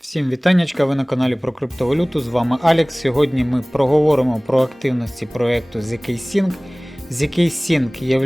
Всім вітаннячка, ви на каналі про криптовалюту. З вами Алекс. Сьогодні ми проговоримо про активності проєкту ZK-Sync. ZK-Sync є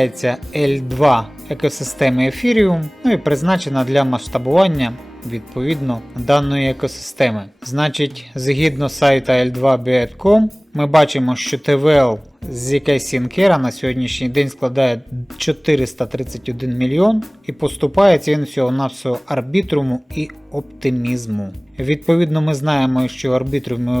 L2 екосистеми Ethereum, ну і призначена для масштабування відповідно даної екосистеми. Значить, згідно сайта L2.bet.com, ми бачимо, що TVL з ZK-Syncera на сьогоднішній день складає 431 мільйон і поступається він всього навсього арбітруму і оптимізму. Відповідно, ми знаємо, що арбітрум і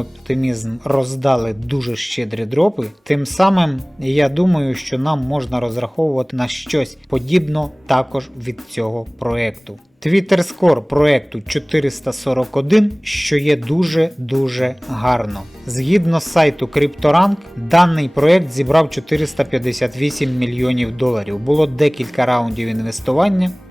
оптимізм роздали дуже щедрі дропи. Тим самим я думаю, що нам можна розраховувати на щось подібно також від цього проекту. Twitter Score проекту 441, що є дуже-дуже гарно. Згідно сайту CryptoRank, даний проект зібрав 458 мільйонів доларів. Було декілька раундів інвестування.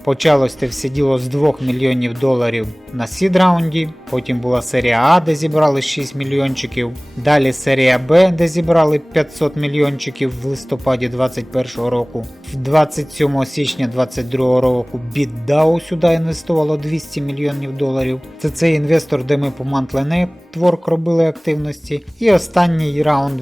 Почалось це все діло з 2 мільйонів доларів на сід раунді, потім була серія А, де зібрали 6 мільйончиків. Далі серія Б, де зібрали 500 мільйончиків в листопаді 2021 року. В 27 січня 2022 року BitDAO сюди інвестувало 200 мільйонів доларів. Це цей інвестор, де ми по Monthly Network робили активності. І останній раунд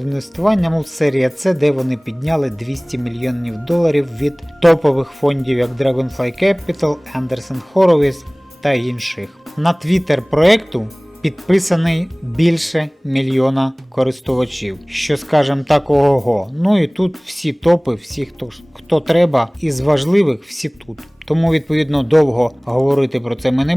інвестування, мов серія С, де вони підняли 200 мільйонів доларів від топових фондів, як Dragonfly Capital, Anderson Horowitz та інших. На твіттер проекту підписаний більше мільйона користувачів, що скажем так, ого. Ну і тут всі топи, всі, хто, хто треба, із важливих, всі тут. Тому, відповідно, довго говорити про це ми не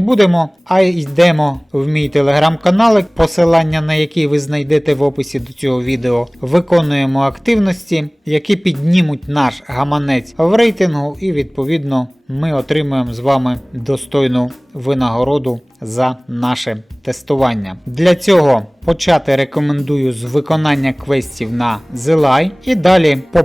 будемо, а йдемо в мій телеграм-канал, посилання на який ви знайдете в описі до цього відео. Виконуємо активності, які піднімуть наш гаманець в рейтингу, і відповідно ми отримуємо з вами достойну винагороду за наше тестування. Для цього почати рекомендую з виконання квестів на Zelai і далі по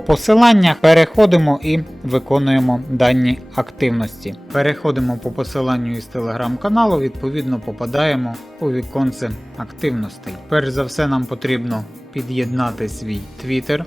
посиланнях переходимо і виконуємо дані активності. Переходимо по посиланню із телеграм-каналу, відповідно попадаємо у віконце активностей. Перш за все нам потрібно під'єднати свій Twitter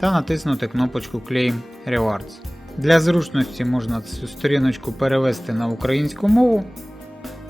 та натиснути кнопочку Claim Rewards. Для зручності можна цю сторіночку перевести на українську мову.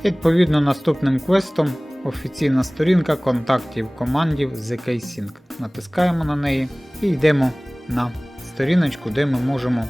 Відповідно, наступним квестом офіційна сторінка контактів командів ZK-Sync. Натискаємо на неї і йдемо на сторіночку, де ми можемо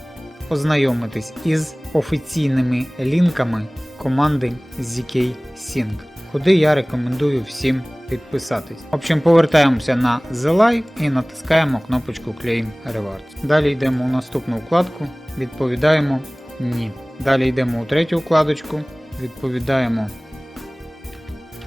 ознайомитись із офіційними лінками команди ZK-Sync, куди я рекомендую всім підписатись. В общем, повертаємося на The Live і натискаємо кнопочку Claim Rewards. Далі йдемо у наступну вкладку, відповідаємо Ні. Далі йдемо у третю вкладочку, відповідаємо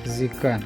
ZK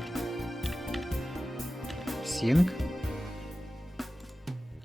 Sync.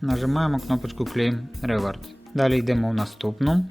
Нажимаємо кнопочку Claim Rewards. Далі йдемо в наступну.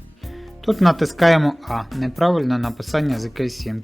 Тут натискаємо А. Неправильне написання ZK Sync.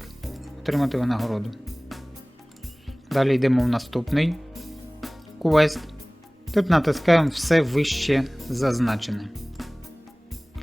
Отримати винагороду. Далі йдемо в наступний квест. Тут натискаємо все вище зазначене.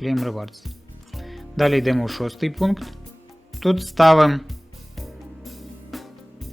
Claim Rewards. Далі йдемо в шостий пункт. Тут ставимо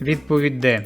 відповідь D.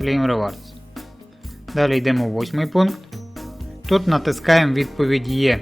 Claim Rewards. Далі йдемо в восьмий пункт. Тут натискаємо відповідь Є.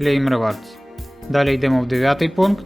Claim Rewards. Далі йдемо в дев'ятий пункт.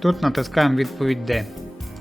Тут натискаємо відповідь D.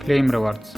Claim Rewards.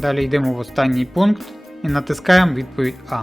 Далі йдемо в останній пункт і натискаємо відповідь А.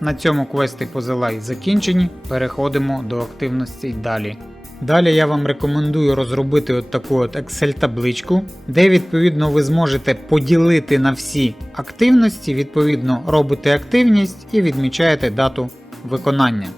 На цьому квести по Zelai закінчені. Переходимо до активності далі. Далі я вам рекомендую розробити от таку от Excel-табличку, де відповідно ви зможете поділити на всі активності, відповідно робите активність і відмічаєте дату виконання.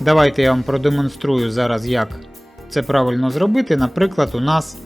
Давайте я вам продемонструю зараз, як це правильно зробити. Наприклад, у нас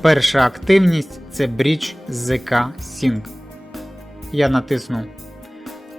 перша активність це Bridge ZK Sync. Я натисну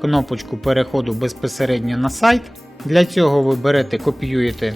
кнопочку переходу безпосередньо на сайт. Для цього ви берете, копіюєте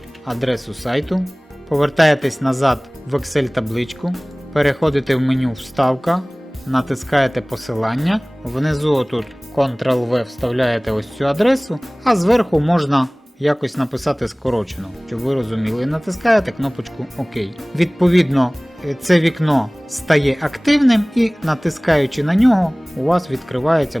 адресу сайту, повертаєтесь назад в Excel табличку, переходите в меню Вставка, натискаєте посилання. Внизу тут Ctrl-V вставляєте ось цю адресу, а зверху можна якось написати скорочено, щоб ви розуміли. Натискаєте кнопочку ОК. Відповідно, це вікно стає активним і натискаючи на нього, у вас відкривається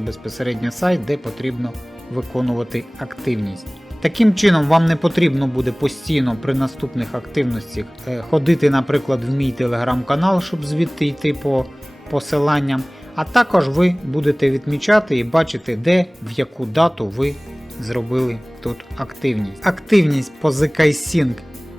безпосередньо сайт, де потрібно виконувати активність. Таким чином, вам не потрібно буде постійно при наступних активностях е, ходити, наприклад, в мій телеграм-канал, щоб звідти йти по посиланням, а також ви будете відмічати і бачити, де в яку дату ви зробили тут активність. Активність по ZK-Sync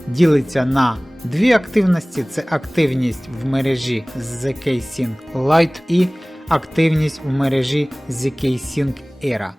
ділиться на дві активності: це активність в мережі ZK-Sync Lite і активність в мережі ZK-Sync Era.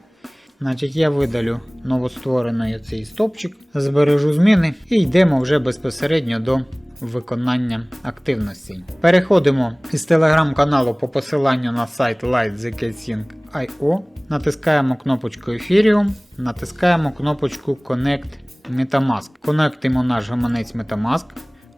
Значить, я видалю новостворений цей стопчик, збережу зміни і йдемо вже безпосередньо до виконання активностей. Переходимо із телеграм-каналу по посиланню на сайт lightzkSync.io, натискаємо кнопочку Ethereum, натискаємо кнопочку Connect Metamask. Конектимо наш гаманець Metamask,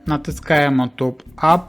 натискаємо Top Up,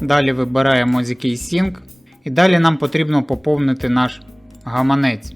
далі вибираємо ZK-Sync і далі нам потрібно поповнити наш гаманець.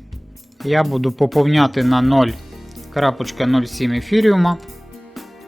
Я буду поповняти на 0.07 ефіріума.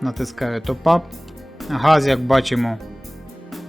Натискаю Up. Газ, як бачимо,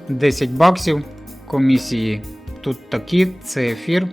10 баксів. Комісії тут такі, це ефір.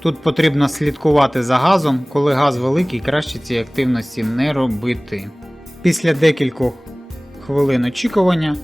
Тут потрібно слідкувати за газом. Коли газ великий, краще ці активності не робити. Після декількох хвилин очікування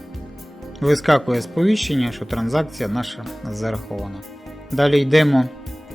вискакує сповіщення, що транзакція наша зарахована. Далі йдемо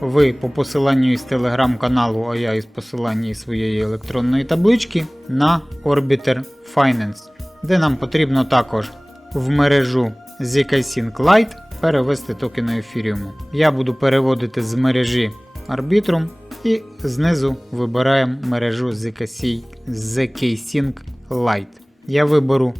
ви по посиланню із телеграм-каналу, а я із посилання своєї електронної таблички на Orbiter Finance, де нам потрібно також в мережу ZK-Sync Lite перевести токени ефіріуму. Я буду переводити з мережі Arbitrum і знизу вибираємо мережу ZK ZK-Sync Lite. Я виберу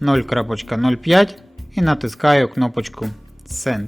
0.05 і натискаю кнопочку Send.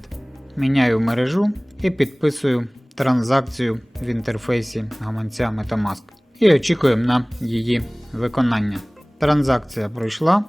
Міняю мережу і підписую транзакцію в інтерфейсі гаманця Metamask. І очікуємо на її виконання. Транзакція пройшла.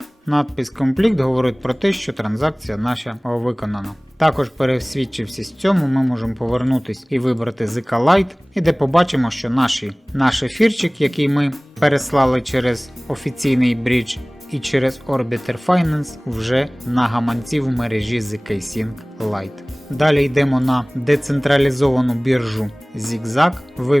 Надпис Complete говорить про те, що транзакція наша виконана. Також пересвідчившись цьому, ми можемо повернутись і вибрати ZK Lite, і де побачимо, що наші, наш ефірчик, який ми переслали через офіційний брідж і через Orbiter Finance, вже на гаманці в мережі ZK-Sync Lite. Далі йдемо на децентралізовану біржу Zigzag. Ви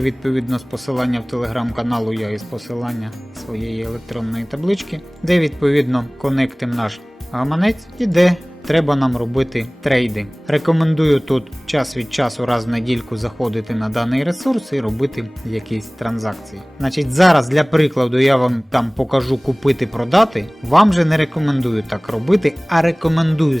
відповідно з посилання в телеграм-каналу, я із посилання своєї електронної таблички, де відповідно конектим наш гаманець і де треба нам робити трейди. Рекомендую тут час від часу раз в недільку заходити на даний ресурс і робити якісь транзакції. Значить, зараз для прикладу я вам там покажу купити продати. Вам же не рекомендую так робити, а рекомендую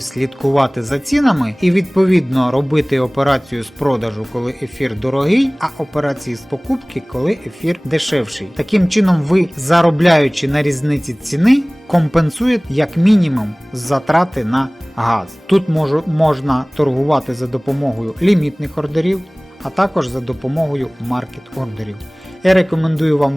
слідкувати за цінами і відповідно робити операцію з продажу, коли ефір дорогий, а операції з покупки, коли ефір дешевший. Таким чином, ви заробляючи на різниці ціни, компенсуєте як мінімум затрати на газ. Тут можу, можна торгувати за допомогою лімітних ордерів, а також за допомогою маркет ордерів. Я рекомендую вам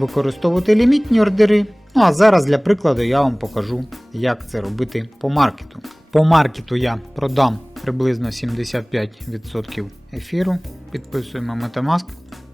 використовувати лімітні ордери. Ну а зараз для прикладу я вам покажу, як це робити по маркету. По маркету я продам приблизно 75% ефіру. Підписуємо Metamask,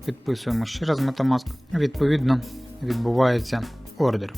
підписуємо ще раз Metamask. Відповідно, відбувається ордер.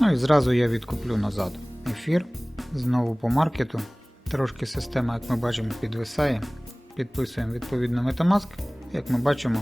Ну і зразу я відкуплю назад ефір. Знову по маркету. Трошки система, як ми бачимо, підвисає. Підписуємо відповідно Metamask. Як ми бачимо,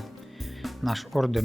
наш ордер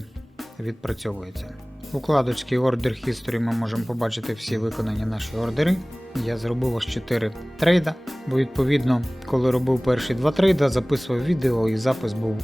відпрацьовується. В укладочці Order History ми можемо побачити всі виконані наші ордери. Я зробив аж 4 трейда, бо відповідно, коли робив перші два трейда, записував відео і запис був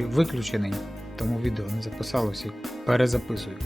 виключений, тому відео не записалося і перезаписую.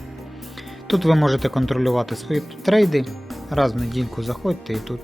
Тут ви можете контролювати свої трейди. Раз в недільку заходьте і тут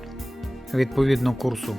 відповідно курсу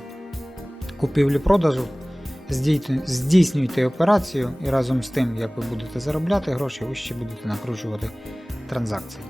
купівлі-продажу здійснюйте операцію і разом з тим, як ви будете заробляти гроші, ви ще будете накручувати транзакції.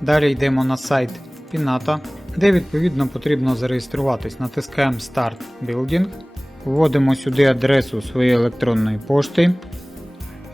Далі йдемо на сайт Pinata, де відповідно потрібно зареєструватись. Натискаємо Start Building, вводимо сюди адресу своєї електронної пошти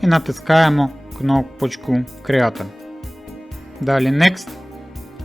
і натискаємо кнопочку Create. Далі Next.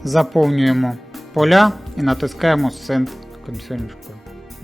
Заповнюємо поля і натискаємо Send Confirm.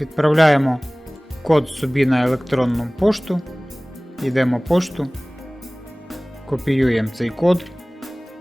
Відправляємо код собі на електронну пошту. Йдемо пошту, копіюємо цей код,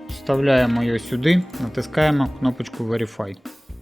вставляємо його сюди, натискаємо кнопочку Verify.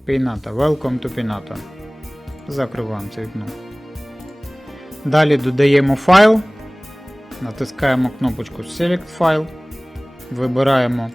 Pinata. Welcome to Pinata. Закриваємо це вікно. Далі додаємо файл, натискаємо кнопочку Select File, вибираємо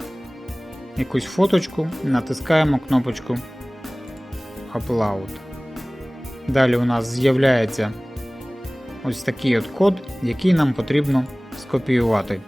якусь фоточку натискаємо кнопочку Upload. Далі у нас з'являється ось такий от код, який нам потрібно скопіювати.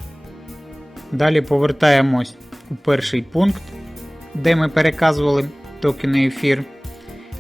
Далі повертаємось у перший пункт, де ми переказували токени ефір.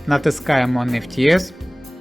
Натискаємо NFTS,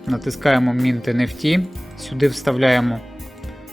натискаємо Mint NFT, сюди вставляємо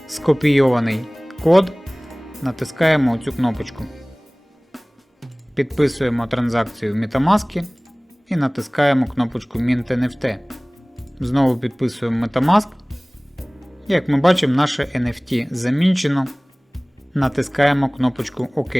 скопійований код, натискаємо цю кнопочку. Підписуємо транзакцію в Metamask і натискаємо кнопочку Mint NFT. Знову підписуємо Metamask. Як ми бачимо, наше NFT замінчено. Натискаємо кнопочку ОК.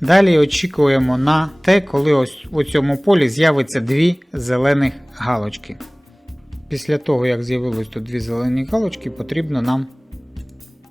Далі очікуємо на те, коли ось у цьому полі з'явиться дві зелених галочки. Після того, як з'явилось тут дві зелені галочки, потрібно нам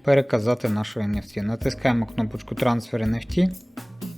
переказати нашу NFT. Натискаємо кнопочку Transfer NFT.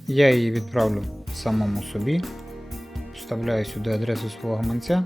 Я її відправлю самому собі. Вставляю сюди адресу свого гаманця.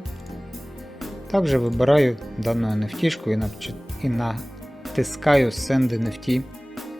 Також вибираю дану NFT і, натискаю Send NFT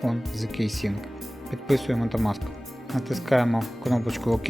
on the Keysync. Підписуємо Metamask. Натискаємо кнопочку ОК.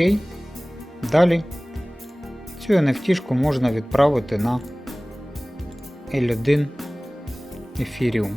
Далі цю NFT можна відправити на L1 Ethereum.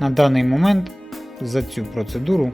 На даний момент за цю процедуру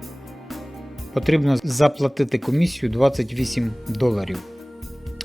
потрібно заплатити комісію 28 доларів.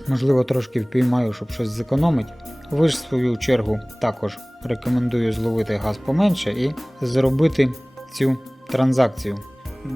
Можливо, трошки впіймаю, щоб щось зекономити. Ви ж в свою чергу також рекомендую зловити газ поменше і зробити цю транзакцію.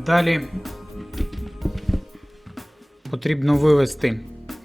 Далі потрібно вивести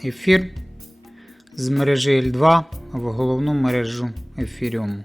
ефір з мережі L2 в головну мережу Ethereum.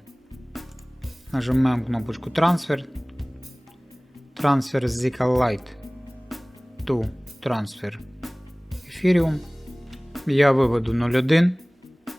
Нажимаємо кнопочку Transfer. Transfer Zika Lite to Transfer Ethereum. Я виведу 0.1.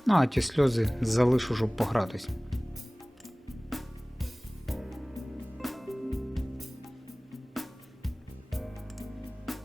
Ну а ті сльози залишу, щоб погратись.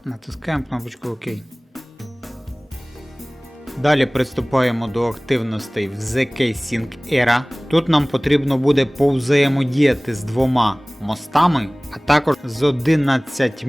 Натискаємо кнопочку ОК. Далі приступаємо до активностей в ZK-Sync Era. Тут нам потрібно буде повзаємодіяти з двома мостами, а також з 11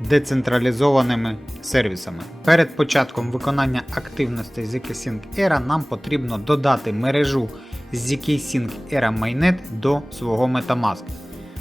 децентралізованими сервісами. Перед початком виконання активностей ZK-Sync Era нам потрібно додати мережу ZK-Sync Era Mainnet до свого Metamask.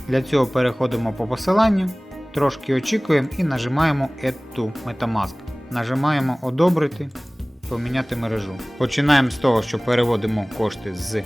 Для цього переходимо по посиланню, трошки очікуємо і нажимаємо Add to Metamask. Нажимаємо Одобрити поміняти мережу. Починаємо з того, що переводимо кошти з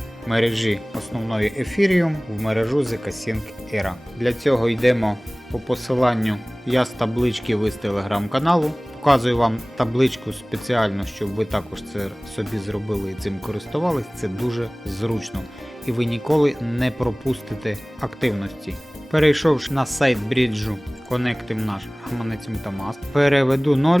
мережі основної Ethereum в мережу ZK-Sync Era. Для цього йдемо по посиланню я з таблички ви з телеграм-каналу. Показую вам табличку спеціально, щоб ви також це собі зробили і цим користувались. Це дуже зручно. І ви ніколи не пропустите активності. Перейшовши на сайт бріджу, конектим наш гаманець Metamask, переведу 0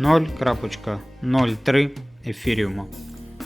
0.03 ефіріума.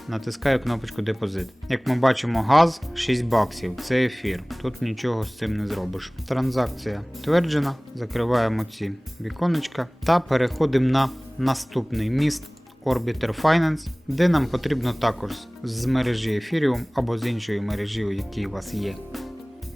Натискаю кнопочку депозит. Як ми бачимо, газ 6 баксів. Це ефір. Тут нічого з цим не зробиш. Транзакція підтверджена. Закриваємо ці віконечка та переходимо на наступний міст Orbiter Finance, де нам потрібно також з мережі Ethereum або з іншої мережі, у якій у вас є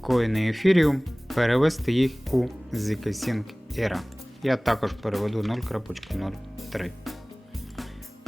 коїни Ethereum, перевести їх у ZK-Sync Era. Я також переведу 0.03.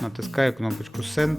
Натискаю кнопочку Send,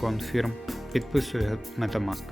Confirm, підписую Metamask.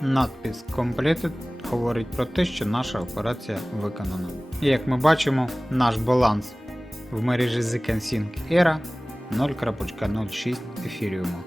Надпис Completed говорить про те, що наша операція виконана. І як ми бачимо, наш баланс в мережі ZK-Sync Era 0.06 ефіріуму.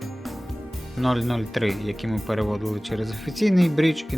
003, який ми переводили через офіційний брідж, і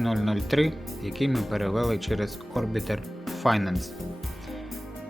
003, який ми перевели через Orbiter Finance.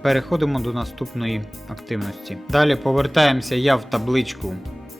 Переходимо до наступної активності. Далі повертаємося я в табличку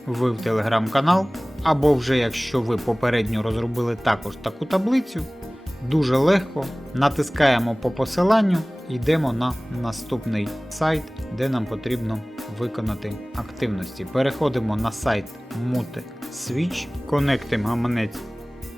ви в телеграм-канал. Або вже якщо ви попередньо розробили також таку таблицю, дуже легко натискаємо по посиланню йдемо на наступний сайт, де нам потрібно виконати активності. Переходимо на сайт Mute Switch, конектимо гаманець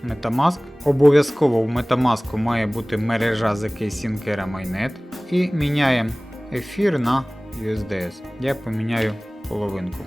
Metamask. Обов'язково в Metamask має бути мережа ZK Syncera Mainnet. І міняємо ефір на USDS. Я поміняю половинку.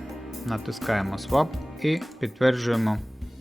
Натискаємо Swap і підтверджуємо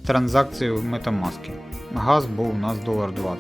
транзакцію в Metamask. Газ був у нас 1,20$.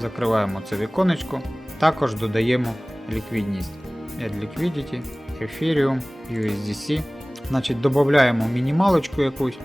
Закриваємо це віконечко. Також додаємо ліквідність. Add Liquidity, Ethereum, USDC. Значить, Додаємо мінімалочку якусь.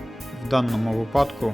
В даному випадку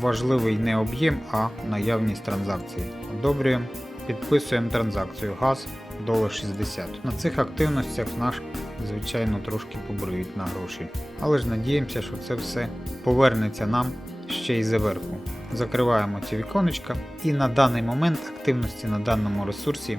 важливий не об'єм, а наявність транзакцій. Одобрюємо, підписуємо транзакцію газ долар 60. На цих активностях наш, звичайно, трошки побриють на гроші. Але ж надіємося, що це все повернеться нам ще й заверху. Закриваємо ці віконечка і на даний момент активності на даному ресурсі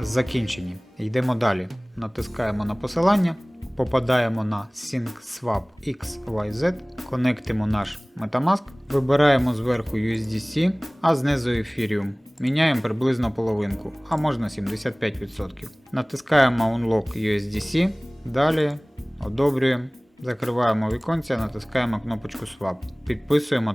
закінчені. Йдемо далі. Натискаємо на посилання, попадаємо на SyncSwap XYZ, конектимо наш Metamask, вибираємо зверху USDC, а знизу Ethereum. Міняємо приблизно половинку, а можна 75%. Натискаємо Unlock USDC, далі одобрюємо. Закриваємо віконця, натискаємо кнопочку Swap. Підписуємо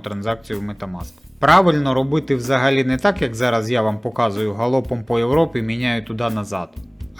транзакцію в Metamask. Правильно робити взагалі не так, як зараз я вам показую галопом по Європі, міняю туди назад.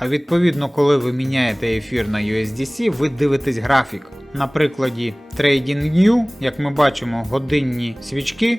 А відповідно, коли ви міняєте ефір на USDC, ви дивитесь графік. На прикладі TradingView, як ми бачимо, годинні свічки.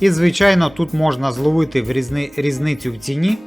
І, звичайно, тут можна зловити в різни... різницю в ціні.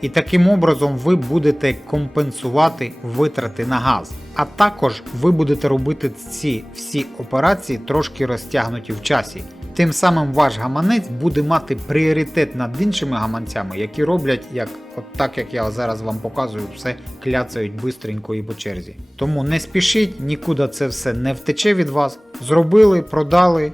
І таким образом ви будете компенсувати витрати на газ. А також ви будете робити ці всі операції трошки розтягнуті в часі. Тим самим ваш гаманець буде мати пріоритет над іншими гаманцями, які роблять, як от так як я зараз вам показую, все кляцають бистренько і по черзі. Тому не спішіть, нікуди це все не втече від вас. Зробили, продали,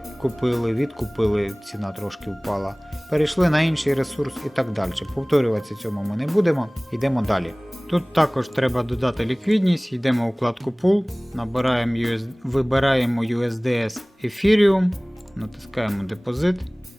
купили, відкупили, ціна трошки впала. Перейшли на інший ресурс і так далі. Повторюватися цьому ми не будемо, йдемо далі. Тут також треба додати ліквідність, йдемо у вкладку Pool, набираємо вибираємо USDS Ethereum, натискаємо депозит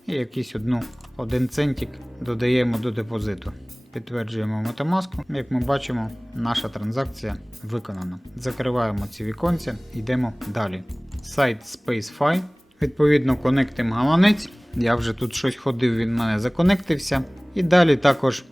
і якийсь одну, один центик додаємо до депозиту. Підтверджуємо Metamask. Як ми бачимо, наша транзакція виконана. Закриваємо ці віконці, йдемо далі. Сайт SpaceFi. Відповідно, конектимо гаманець. Я вже тут щось ходив, він мене законектився. І далі також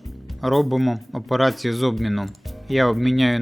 робимо операцію з обміну. Я обміняю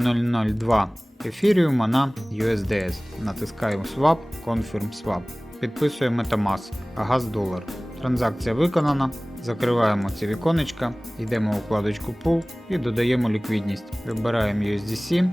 002 ефіріума на USDS. Натискаємо Swap, Confirm Swap. Підписуємо Metamask, газ долар. Транзакція виконана. Закриваємо ці віконечка, йдемо у вкладочку Pool і додаємо ліквідність. Вибираємо USDC.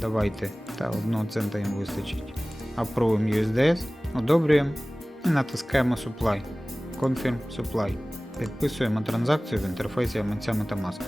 Давайте, та 1 цента їм вистачить. Апровуємо USDS, одобрюємо і натискаємо Supply. Confirm Supply. Підписуємо транзакцію в інтерфейсі гаманця Metamask.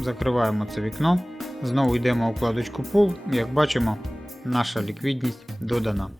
Закриваємо це вікно. Знову йдемо у вкладочку Pool. Як бачимо, наша ліквідність додана.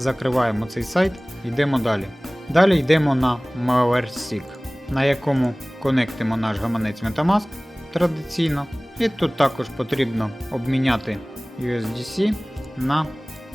Закриваємо цей сайт, йдемо далі. Далі йдемо на MaverSeek, на якому конектимо наш гаманець Metamask традиційно. І тут також потрібно обміняти USDC на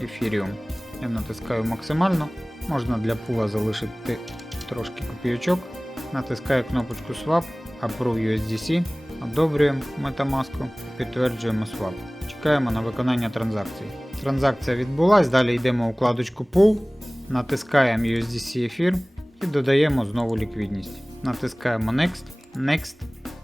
Ethereum. Я натискаю максимально, можна для пула залишити трошки копійочок. Натискаю кнопочку Swap, Approve USDC, одобрюємо Metamask, підтверджуємо Swap. Чекаємо на виконання транзакції. Транзакція відбулась, далі йдемо у вкладочку Pool, натискаємо USDC ефір і додаємо знову ліквідність. Натискаємо Next, Next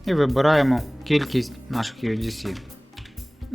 і вибираємо кількість наших USDC.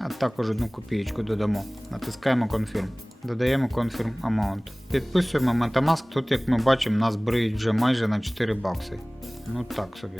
А також одну копієчку додамо. Натискаємо Confirm. Додаємо Confirm Amount. Підписуємо Metamask. Тут, як ми бачимо, нас бриють вже майже на 4 бакси. Ну так собі.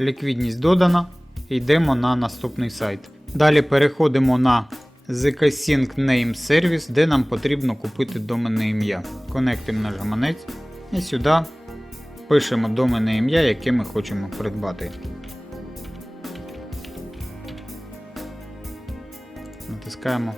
Ліквідність додана. Йдемо на наступний сайт. Далі переходимо на ZK-Sync Name Service, де нам потрібно купити доменне ім'я. Конектимо наш гаманець і сюди пишемо доменне ім'я, яке ми хочемо придбати. Натискаємо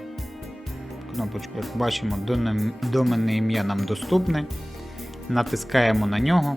кнопочку. Як бачимо, домен- доменне ім'я нам доступне. Натискаємо на нього.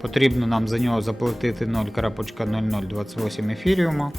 Потрібно нам за нього заплатити 0.0028 ефіріума.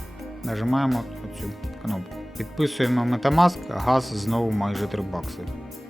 Нажимаємо оцю кнопку. Підписуємо Metamask, газ знову майже 3 бакси.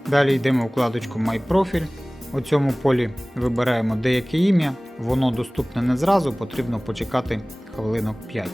Далі йдемо у вкладочку My Profile. У цьому полі вибираємо деяке ім'я, воно доступне не зразу, потрібно почекати хвилинок 5.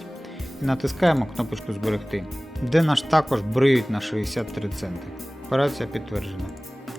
І натискаємо кнопочку Зберегти, де наш також бриють на 63 центи. Операція підтверджена.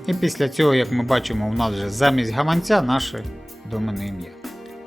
І після цього, як ми бачимо, у нас вже замість гаманця наше доменне ім'я.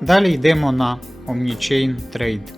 Далі йдемо на Omnichain Trade,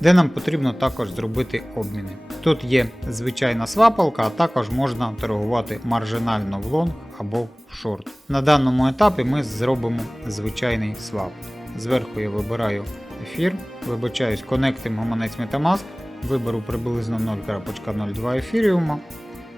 де нам потрібно також зробити обміни. Тут є звичайна свапалка, а також можна торгувати маржинально в лонг або в шорт. На даному етапі ми зробимо звичайний свап. Зверху я вибираю ефір, вибачаюсь, конектимо гаманець Metamask, виберу приблизно 0.02 ефіріума,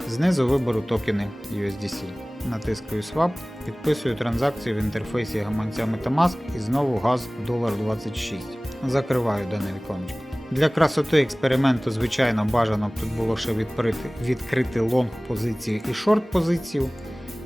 знизу виберу токени USDC. натискаю Swap, підписую транзакцію в інтерфейсі гаманця Metamask і знову газ $1.26. Закриваю дане віконечко. Для красоти експерименту, звичайно, бажано тут було ще відкрити, відкрити лонг позицію і шорт позицію.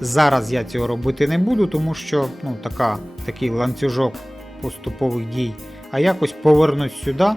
Зараз я цього робити не буду, тому що ну, така, такий ланцюжок поступових дій. А якось повернусь сюди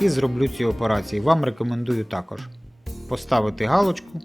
і зроблю ці операції. Вам рекомендую також поставити галочку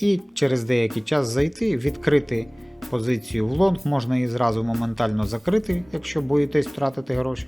і через деякий час зайти, відкрити позицію в лонг. Можна її зразу моментально закрити, якщо боїтесь втратити гроші.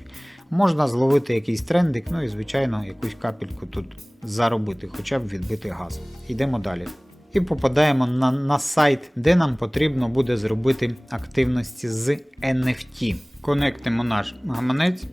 Можна зловити якийсь трендик, ну і звичайно якусь капельку тут заробити, хоча б відбити газ. Йдемо далі. І попадаємо на, на сайт, де нам потрібно буде зробити активності з NFT. Конектимо наш гаманець,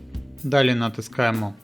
далі натискаємо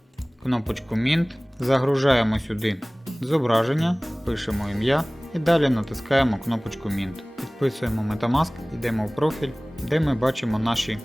кнопочку Mint, загружаємо сюди зображення, пишемо ім'я і далі натискаємо кнопочку Mint. Підписуємо Metamask, йдемо в профіль, де ми бачимо наші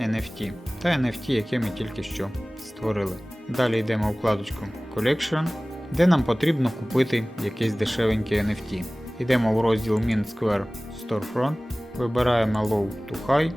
NFT та NFT, які ми тільки що створили. Далі йдемо в вкладочку Collection, де нам потрібно купити якесь дешевеньке NFT. Йдемо в розділ Mint Square Storefront, вибираємо Low to High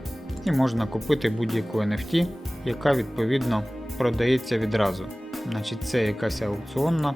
і можна купити будь-яку NFT, яка відповідно продається відразу. Значить, це якась аукціонна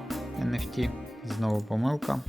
NFT, знову помилка.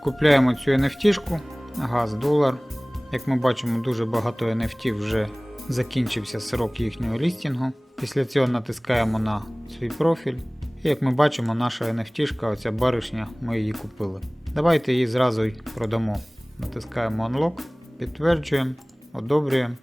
Купляємо цю NFT, газ долар. Як ми бачимо, дуже багато NFT вже закінчився срок їхнього лістінгу. Після цього натискаємо на свій профіль. І як ми бачимо, наша NFT, оця баришня, ми її купили. Давайте її зразу й продамо. Натискаємо Unlock, підтверджуємо, одобрюємо.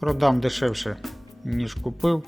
Продам дешевше, ніж купив,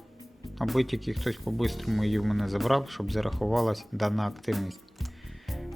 аби тільки хтось по-бистрому її в мене забрав, щоб зарахувалась дана активність.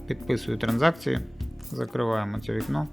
Підписую транзакцію, закриваємо це вікно.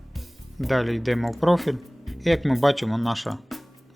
Далі йдемо в профіль. І як ми бачимо, наша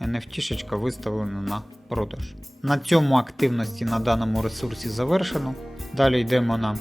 NFT виставлена на продаж. На цьому активності на даному ресурсі завершено. Далі йдемо на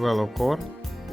VeloCore,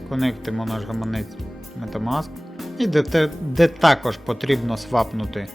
конектимо наш гаманець Metamask. І де, де також потрібно свапнути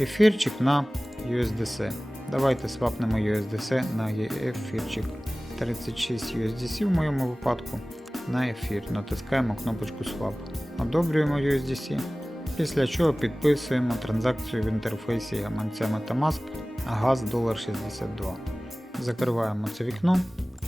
ефірчик на USDC. Давайте свапнемо USDC на ефірчик 36 USDC в моєму випадку на ефір. Натискаємо кнопочку Swap. Одобрюємо USDC. Після чого підписуємо транзакцію в інтерфейсі гаманця Metamask газ $1.62. Закриваємо це вікно.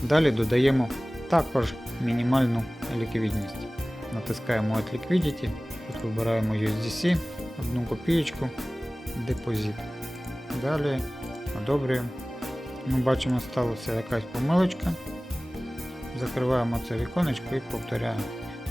Далі додаємо також мінімальну ліквідність. Натискаємо Add Liquidity, тут вибираємо USDC, одну копієчку, депозит. Далі одобрюємо. Ми бачимо, сталася якась помилочка. Закриваємо це віконечко і повторяємо.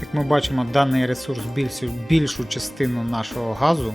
Як ми бачимо, даний ресурс більшу, більшу частину нашого газу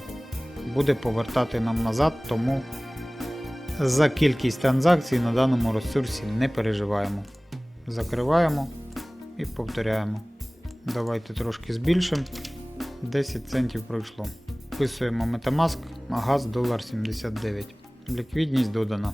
буде повертати нам назад, тому за кількість транзакцій на даному ресурсі не переживаємо. Закриваємо і повторяємо. Давайте трошки збільшимо. 10 центів пройшло. Вписуємо Metamask, а газ $1.79. Ліквідність додана.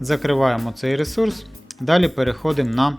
Закриваємо цей ресурс. Далі переходимо на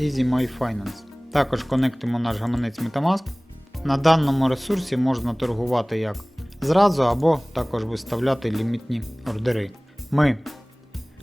Easy. Також конектимо наш гаманець Metamask. На даному ресурсі можна торгувати як зразу або також виставляти лімітні ордери. Ми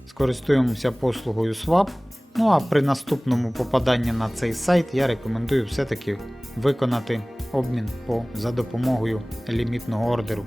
скористуємося послугою Swap. Ну а при наступному попаданні на цей сайт я рекомендую все-таки виконати обмін по, за допомогою лімітного ордеру.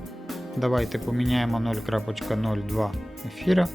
Давайте поміняємо 0.02 ефіра,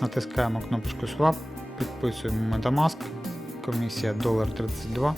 натискаємо кнопочку Swap, підписуємо Metamask, комісія $1.32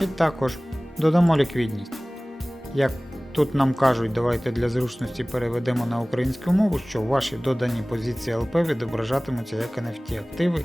і також додамо ліквідність. Як тут нам кажуть, давайте для зручності переведемо на українську мову, що ваші додані позиції ЛП відображатимуться як NFT активи.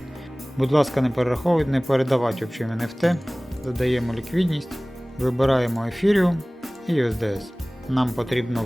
Будь ласка, не перераховуйте, не передавати общим NFT, додаємо ліквідність, вибираємо Ethereum і USDS. Нам потрібно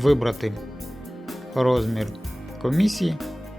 вибрати, розмір комісії.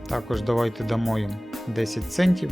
Також давайте дамо їм 10 центів.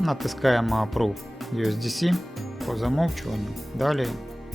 Натискаємо Approve USDC по замовчуванню. Далі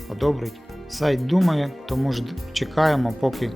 одобрить. Сайт думає, тому ж чекаємо, поки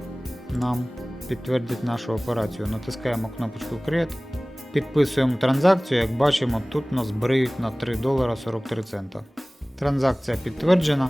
нам підтвердять нашу операцію. Натискаємо кнопочку Create. Підписуємо транзакцію, як бачимо, тут нас бриють на 3 долара 43 цента. Транзакція підтверджена,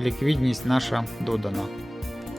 ліквідність наша додана.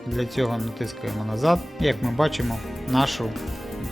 Для цього натискаємо назад. Як ми бачимо, нашу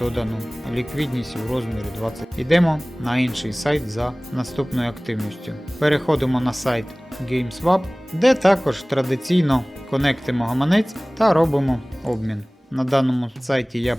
додану ліквідність в розмірі 20. Йдемо на інший сайт за наступною активністю. Переходимо на сайт GameSwap, де також традиційно конектимо гаманець та робимо обмін. На даному сайті я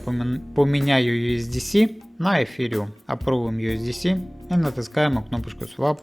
поміняю USDC на Ethereum, апрувуємо USDC і натискаємо кнопочку Swap,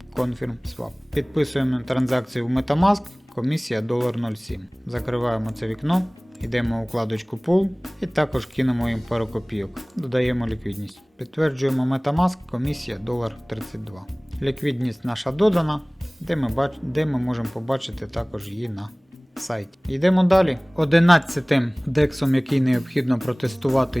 Confirm Swap. Підписуємо транзакцію в Metamask, комісія $0.07. Закриваємо це вікно, йдемо у вкладочку Pool і також кинемо їм пару копійок. Додаємо ліквідність. Підтверджуємо Metamask, комісія $1.32. Ліквідність наша додана, де ми, бач... де ми можемо побачити також її на сайті. Йдемо далі. 11 дексом, який необхідно протестувати,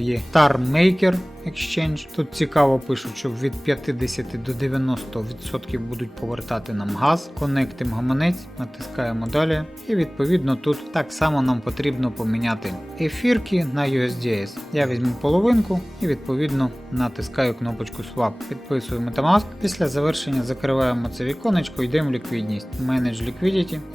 є TarMaker Exchange. Тут цікаво пишуть, що від 50 до 90% будуть повертати нам газ. Конектимо гаманець, натискаємо далі. І відповідно тут так само нам потрібно поміняти ефірки на USDS. Я візьму половинку і відповідно натискаю кнопочку Swap. Підписую Metamask. Після завершення закриваємо це віконечко, йдемо в ліквідність. Manage Liquidity,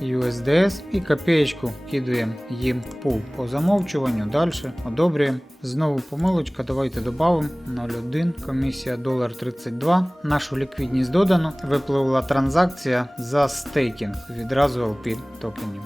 USDS і копієчку кидуємо їм пул по замовчуванню. Далі одобрюємо. Знову помилочка, давайте додамо 0,1, комісія $1.32. Нашу ліквідність додано. Випливла транзакція за стейкінг відразу LP токенів.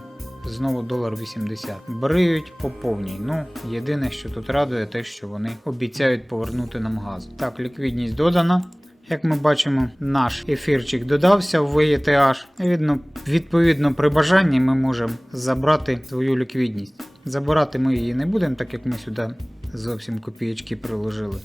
Знову $1.80. Бриють по повній. Ну, єдине, що тут радує, те, що вони обіцяють повернути нам газ. Так, ліквідність додана. Як ми бачимо, наш ефірчик додався в ETH. Відно, відповідно, при бажанні ми можемо забрати свою ліквідність. Забирати ми її не будемо, так як ми сюди зовсім копієчки приложили.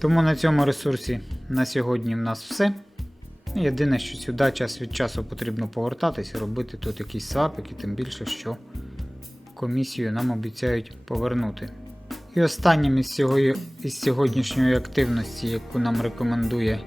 Тому на цьому ресурсі на сьогодні в нас все. Єдине, що сюди час від часу потрібно повертатись і робити тут якісь свапики, тим більше, що комісію нам обіцяють повернути. І останнім із, цього, із сьогоднішньої активності, яку нам рекомендує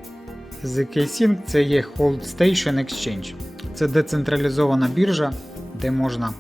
ZK-Sync, це є Hold Station Exchange. Це децентралізована біржа, де можна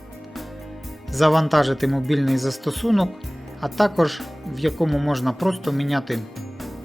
завантажити мобільний застосунок, а також в якому можна просто міняти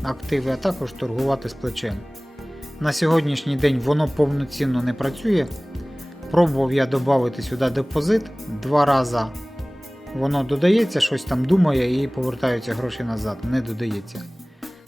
активи, а також торгувати з плечем. На сьогоднішній день воно повноцінно не працює. Пробував я додати сюди депозит два рази. Воно додається, щось там думає і повертаються гроші назад. Не додається.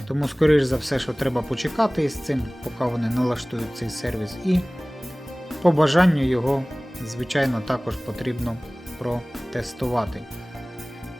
Тому, скоріш за все, що треба почекати із цим, поки вони налаштують цей сервіс. І по бажанню його, звичайно, також потрібно протестувати.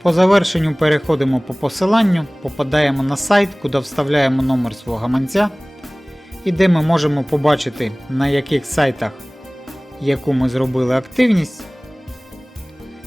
По завершенню переходимо по посиланню, попадаємо на сайт, куди вставляємо номер свого гаманця, і де ми можемо побачити, на яких сайтах яку ми зробили активність,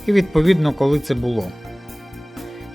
і відповідно, коли це було.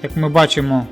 Як ми бачимо,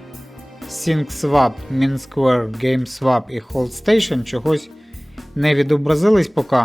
SyncSwap, MinSquare, GameSwap і HoldStation чогось не відобразились поки.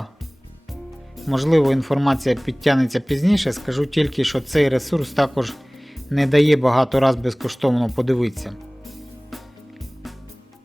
Можливо, інформація підтягнеться пізніше. Скажу тільки, що цей ресурс також не дає багато раз безкоштовно подивитися.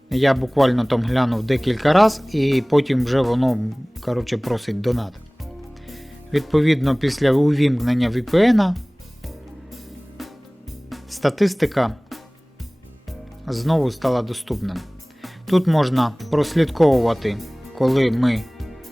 Я буквально там глянув декілька раз і потім вже воно коротше, просить донат. Відповідно, після увімкнення VPN статистика знову стала доступним. Тут можна прослідковувати, коли ми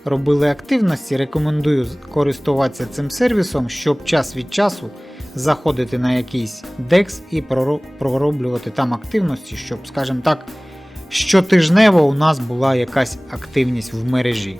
робили активності. Рекомендую користуватися цим сервісом, щоб час від часу заходити на якийсь DEX і пророблювати там активності, щоб, скажімо так, щотижнево у нас була якась активність в мережі.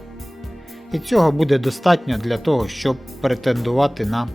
І цього буде достатньо для того, щоб претендувати на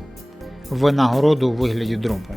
винагороду у вигляді дропу.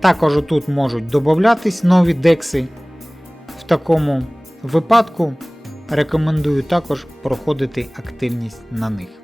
Також тут можуть додатись нові декси. В такому випадку рекомендую також проходити активність на них.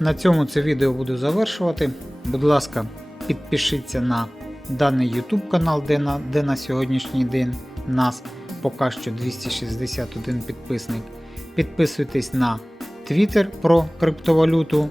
На цьому це відео буду завершувати. Будь ласка, підпишіться на даний YouTube канал, де на, де на сьогоднішній день нас поки що 261 підписник. Підписуйтесь на Twitter про криптовалюту,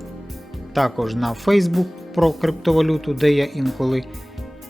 також на Facebook про криптовалюту, де я інколи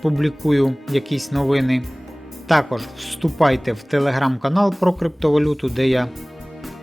публікую якісь новини. Також вступайте в телеграм-канал про криптовалюту, де я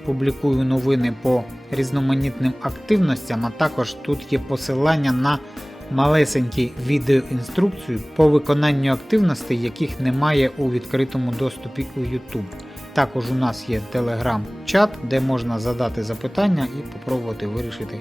публікую новини по різноманітним активностям, а також тут є посилання на малесенькі відеоінструкцію по виконанню активностей, яких немає у відкритому доступі у YouTube. Також у нас є телеграм-чат, де можна задати запитання і попробувати вирішити,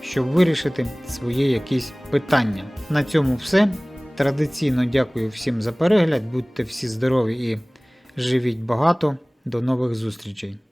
щоб вирішити свої якісь питання. На цьому все. Традиційно дякую всім за перегляд. Будьте всі здорові і живіть багато. До нових зустрічей!